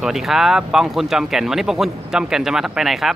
สวัสดีครับปองคุณจอมแก่น วันนี้ปองคุณจอมแก่นจะมาไปไหนครับ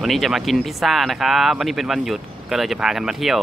วันนี้จะมากินพิซซ่านะครับวันนี้เป็นวันหยุดก็เลยจะพากันมาเที่ยว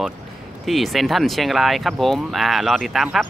ที่เซนทัลเชียงรายครับผมอ่ารอติดตามครับ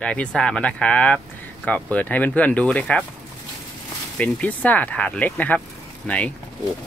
ได้พิซซ่ามานะครับ ก็เปิดให้เพื่อนๆดูเลยครับ เป็นพิซซ่าถาดเล็กนะครับ ไหนโอ้โห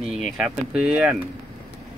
นี่ไงครับเพื่อน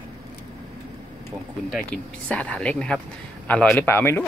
ๆผมคุณได้กินพิซซ่าถาดเล็กนะครับ อร่อยหรือเปล่าไม่รู้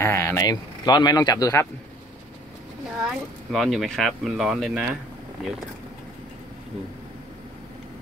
อ่า ไหน ร้อนไหมลองจับดูครับ ร้อน ร้อนอยู่ไหมครับ มันร้อนเลยนะ เดี๋ยวดู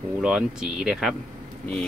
หูร้อนจีเลยครับ นี่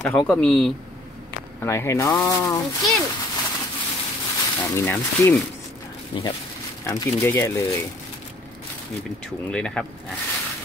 แล้วเขาก็มีอะไรให้เนาะน้ำจิ้มอ่ามีน้ำจิ้ม นี่ครับ น้ำจิ้มเยอะแยะเลย มีเป็นถุงเลยนะครับอะ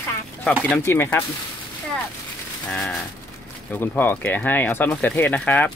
ขาดชอบกินน้ำจิ้มไหมครับชอบอ่าเดี๋ยวคุณพ่อแกะให้ เอาซอสมะเขือเทศนะครับ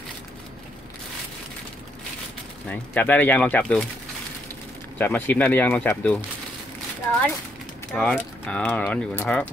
ไหนจับได้หรือยังลองจับดู จับมาชิมได้หรือยังลองจับดู ร้อนร้อนอ๋อร้อนอยู่นะครับ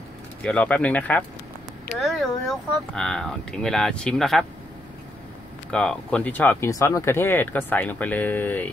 เดี๋ยวรอแป๊บหนึ่งนะครับหนูหนูหนูครบอ่าถึงเวลาชิมแล้วครับ ก็คนที่ชอบกินซอสมะเขือเทศก็ใส่ลงไปเลย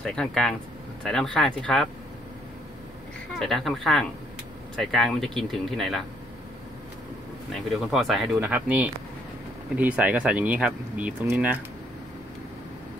ใส่ข้างกลางใส่ด้านข้างสิครับ ใส่ด้านข้างข้างๆใส่กลางมันจะกินถึงที่ไหนล่ะไหนเดี๋ยวคุณพ่อใส่ให้ดูนะครับ นี่วิธีใส่ก็ใส่อย่างนี้ครับ บีบตรงนี้นะ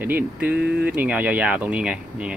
เดี๋ยวนี้ตืดนี่ไงเอายาวๆตรงนี้ไงนี่ไง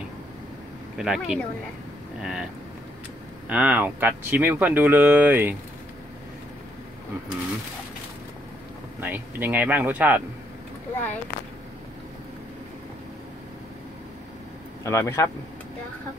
เวลากินไม่โดนนะอ่าอ้าวกัดชิมให้เพื่อนๆดูเลยอือหือไหนเป็นยังไงบ้างรสชาติไหนอร่อยไหมครับแล้วครับ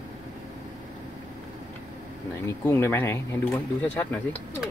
ไหนมีกุ้งด้วยไหมไหนให้ดูดูชัดๆหน่อยสินี่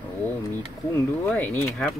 โอ้มีกุ้งด้วยนี่ครับ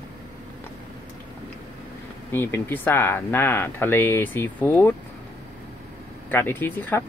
นี่เป็นพิซซ่าหน้าทะเลซีฟู้ดกัดอีกทีสิครับ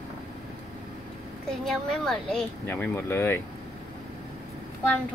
คือยังไม่หมดเลย ยังไม่หมดเลยวันโถ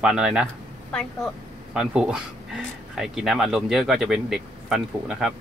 ฟันอะไรนะวันโถฟันผุ ใครกินน้ำอัดลมเยอะก็จะเป็นเด็กฟันผุนะครับ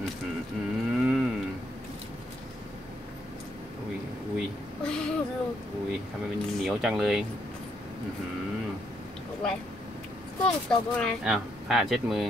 อือหืออืมอุ้ยอุ้ยลุงอุ้ยทำไมมันเหนียวจังเลย อือหือต กไปกุ้งตกมาอ้าวผ้าเช็ดมือ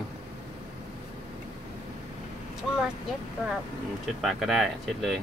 มาเย็บกับอืมเช็ดปากก็ได้ เช็ดเลย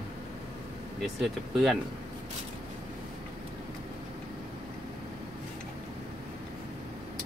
เดี๋ยวเสื้อจะเปื้อน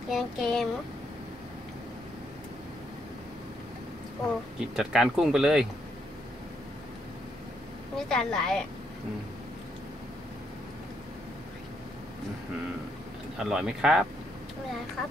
เกมเกมโอ้จัดการกุ้งไปเลยนี่จานหลายอะอืมอื้อหืออร่อยไหมครับอะไรครับ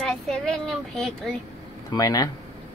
นาย เซเว่นยังเพกเลยทำไมนะ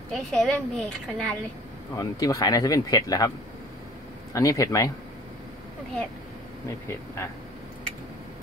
ในเซเว่นเพกขนาดเลยอ๋อที่มาขายในเซเว่นเผ็ดเหรอครับ อันนี้เผ็ดไหมเพกไม่เผ็ดอะ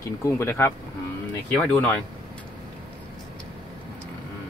กินกุ้งไปเลยครับอืมในเคี้ยวให้ดูหน่อยอืม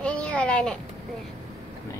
นี่อะไรเนี่ยเนี่ยไหน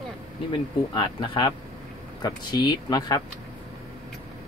เนี่ยนี่เป็นปูอัดนะครับ กับชีสนะครับ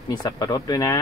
มีสับปะรดด้วยนะ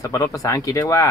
สับปะรดภาษาอังกฤษเรียกว่า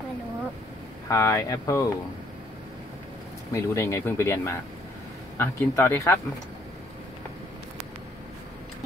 ไม่รู้ pineapple ไม่รู้ได้ยังไงเพิ่งไปเรียนมา อะ กินต่อดีครับ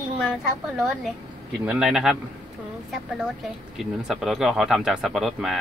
ยิงมาสับปะรดเลย กินเหมือนอะไรนะครับอืมสับปะรดเลย กินเหมือนสับปะรดก็เขาทำจากสับปะรดมา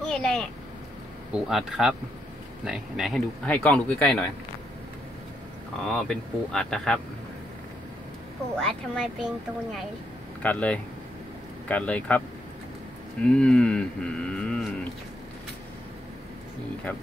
นี่อะไรเนี่ยปูอัดครับ ไหนไหนให้ดูให้กล้องดูใกล้ๆหน่อย อ๋อ เป็นปูอัดนะครับ ปูอัดทำไมเป็นตัวใหญ่ กัดเลย กัดเลยครับ อืมหืมนี่ครับ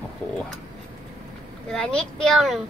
โอ้โห เหลือนิดเดียวหนึ่ง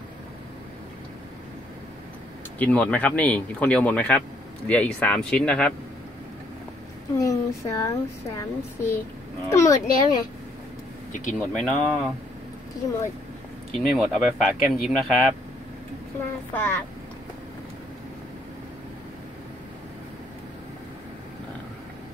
กินหมดไหมครับ นี่ กินคนเดียวหมดไหมครับ เดี๋ยวอีกสามชิ้นนะครับ หนึ่งสองสามสี่ก็หมดแล้วไงจะกินหมดไหมเนาะที่หมด กินไม่หมดเอาไปฝากแก้มยิ้มนะครับ มาฝาก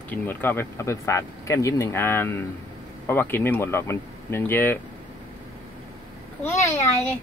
กินหมดก็เอาไปเอาไปฝากแก้มยิ้มหนึ่งอัน เพราะว่ากินไม่หมดหรอกมันมันเยอะถุงใหญ่ๆเลย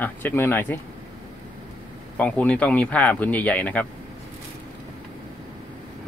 อะเช็ดมือหน่อยสิฟองคูนี่ต้องมีผ้าผืนใหญ่ๆนะครับ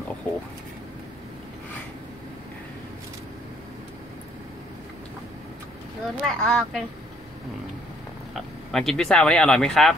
โอ้โหดูดไม่ออกเลยอืมครับมากินพิซซ่าวันนี้อร่อยไหมครับ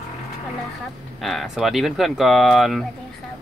มาเลยครับ อ่า สวัสดีเพื่อนๆก่อน สวัสดีครับ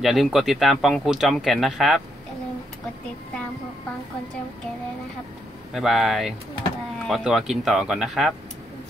อย่าลืมกดติดตามปองคูจอมแก่นนะครับ อย่าลืมกดติดตามพวกปังคนจำแก่เลยนะครับบ๊ายบาย บ๊ายบายขอตัวกินต่อก่อนนะครับ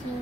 จริง